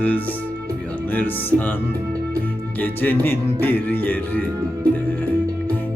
Uykusuz uyanırsan gecenin bir yerinde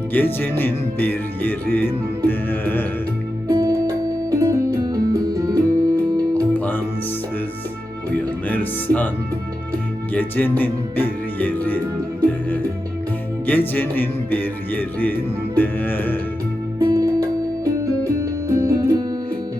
Gecenin bir yerinde. Apansız uyanırsan gecenin bir yerinde Gecenin bir yerinde.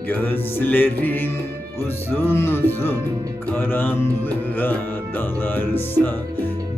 Gözlerin uzun uzun karanlığa dalarsa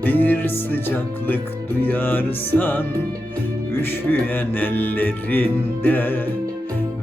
Bir sıcaklık duyarsan üşüyen ellerinde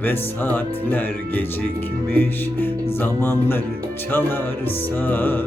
Ve saatler gecikmiş zamanları çalarsa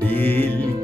Bil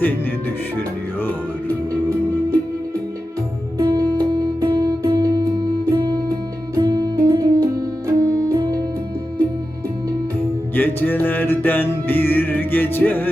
seni düşünüyorum. Gecelerden bir gece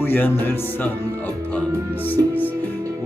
uyanırsan apansız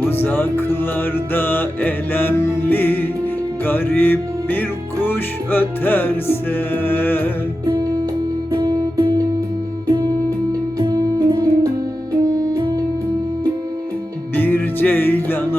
Uzaklarda elemli garip bir kuş öterse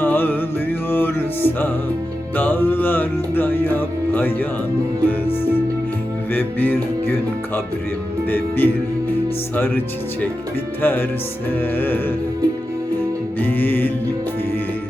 ağlıyorsa Dağlarda yapayalnız Ve bir gün kabrimde bir sarı çiçek biterse Bil ki,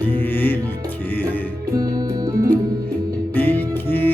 bil ki, bil ki.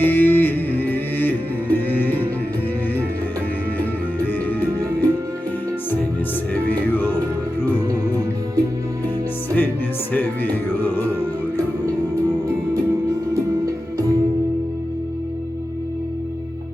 Seni seviyorum seni seviyor.